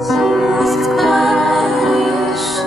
with Christ,